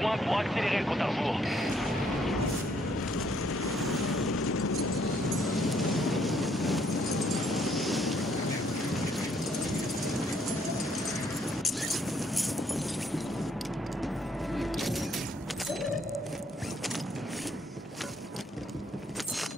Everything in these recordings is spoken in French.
point pour accélérer le compte à.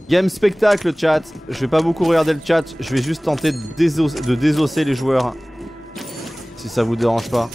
Game spectacle chat, je vais pas beaucoup regarder le chat, je vais juste tenter de, de désosser les joueurs. Si ça vous dérange pas.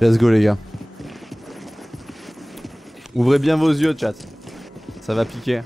Let's go les gars. Ouvrez bien vos yeux chat. Ça va piquer.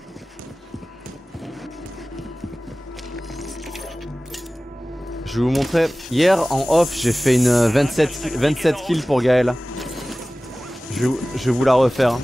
Je vais vous montrer. Hier en off j'ai fait une euh, 27, 27 kills pour Gaël. Je, je vais vous la refaire.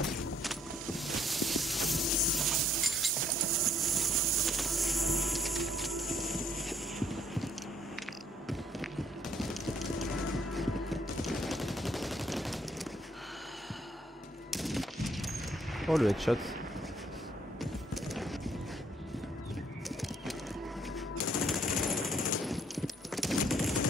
Oh le headshot.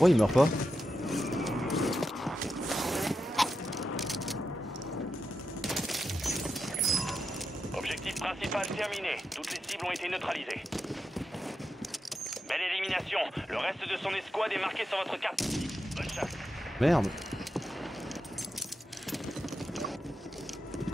Oh il meurt pas. Objectif principal terminé. Toutes les cibles ont été neutralisées. Belle élimination. Le reste de son escouade est marqué sur votre carte. Bonne chasse. Merde.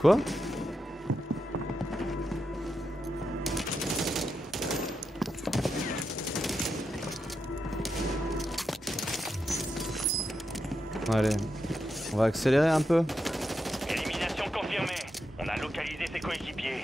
Quoi Allez, on va accélérer un peu. Élimination confirmée. On a localisé ses coéquipiers.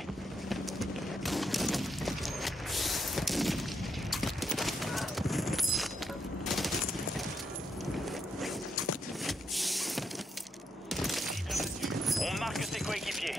Marque ses coéquipiers.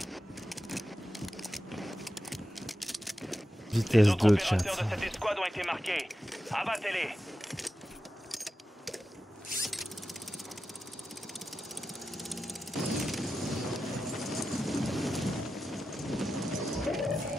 Les Vitesse autres 2 chat. opérateurs de cette escouade ont été marqués. Abattez-les.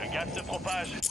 Le gaz se propage.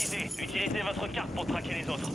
Utilisez votre carte pour traquer les autres.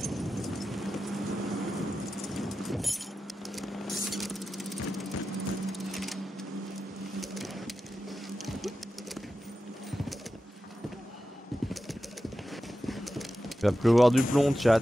Il va pleuvoir du plomb chat.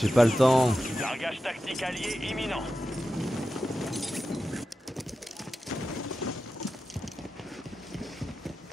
J'ai pas le temps. Largage tactique allié imminent.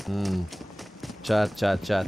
Hmm. Chat, chat, chat.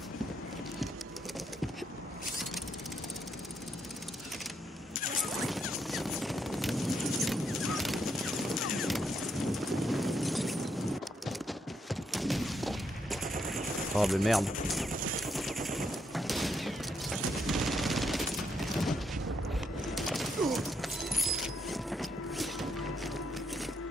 Oh mais merde.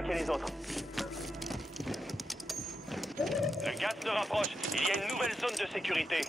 traquer les autres. Le gaz se rapproche. Il y a une nouvelle zone de sécurité.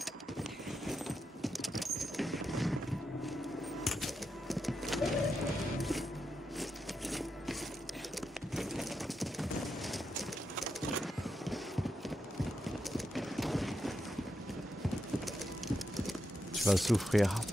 Tu vas souffrir.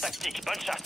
Tactique. Bonne chasse.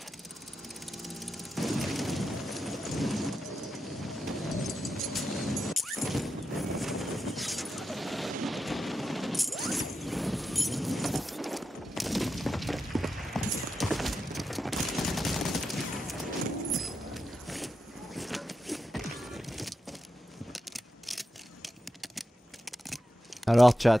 Alors chat,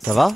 ça va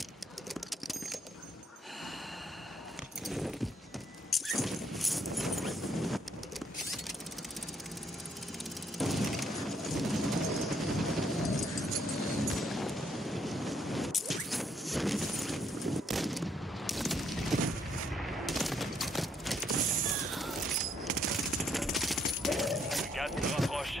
Le gaz se rapproche.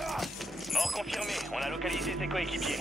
Ah, Mort confirmé. On a ses coéquipiers.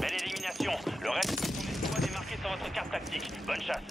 Belle élimination. Le reste de son escouade est marqué sur votre carte tactique. Bonne chasse.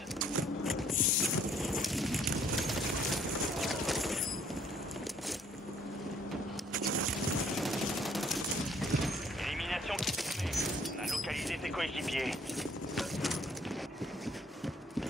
Élimination confirmée. Localisé ses coéquipiers.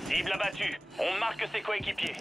Cible abattue. On marque ses coéquipiers.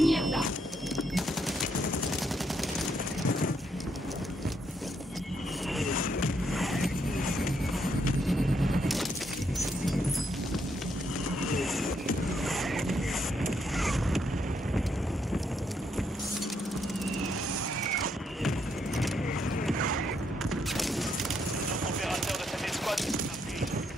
Mierda. Autres opérateurs de cette escouade sont marqués.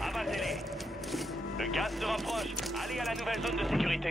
Abattez-les. Le gaz se rapproche. Allez à la nouvelle zone de sécurité.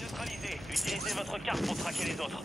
Neutralisé. Utilisez votre carte pour traquer les autres.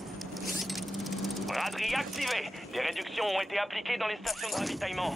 Braderie activée. Des réductions ont été appliquées dans les stations de ravitaillement.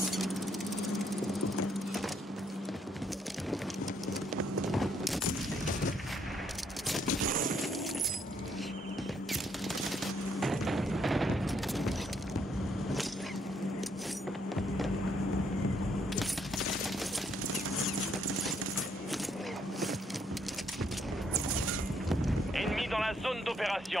Dans la zone d'opération.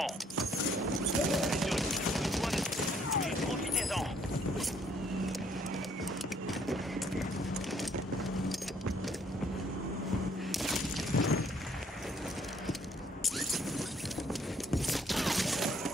Profitez-en.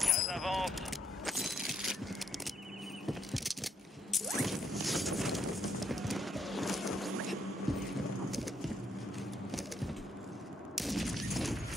Gaz avance.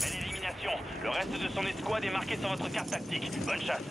Belle élimination. Le de son escouade est marqué sur votre carte tactique. Bonne chasse.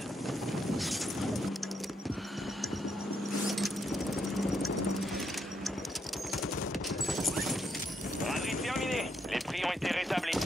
Braderie terminée. Les prix ont été rétablis.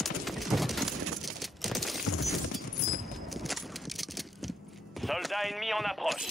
Soldats ennemis en approche.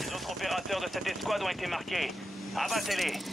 Les autres opérateurs de cette escouade ont été marqués. Abattez-les.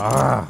Ah.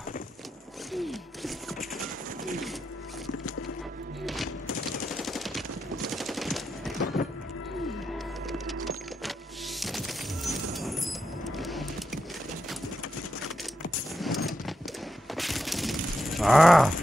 Ah.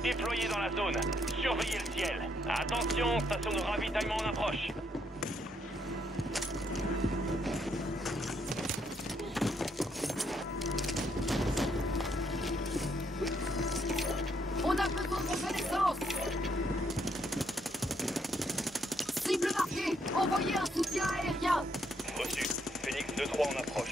Ennemi déployé dans la zone. Surveillez le ciel. Attention, station de ravitaillement en approche.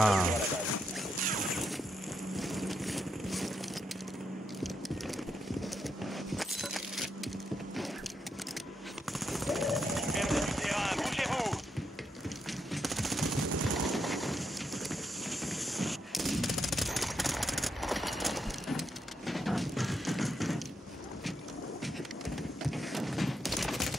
Ah.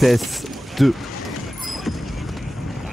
Vitesse 2. À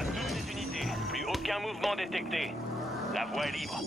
toutes les unités, plus aucun mouvement détecté. La voie est libre.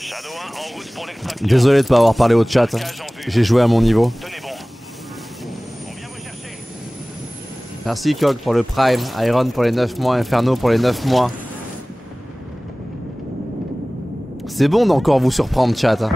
Shadow 1 en route pour l'extraction. Désolé de pas avoir parlé au chat. hein. J'ai joué à mon niveau. Tenez bon. On vient vous chercher. Merci Cog pour le Prime, Iron pour les 9 mois, Inferno pour les 9 mois. C'est bon d'encore vous surprendre chat. hein.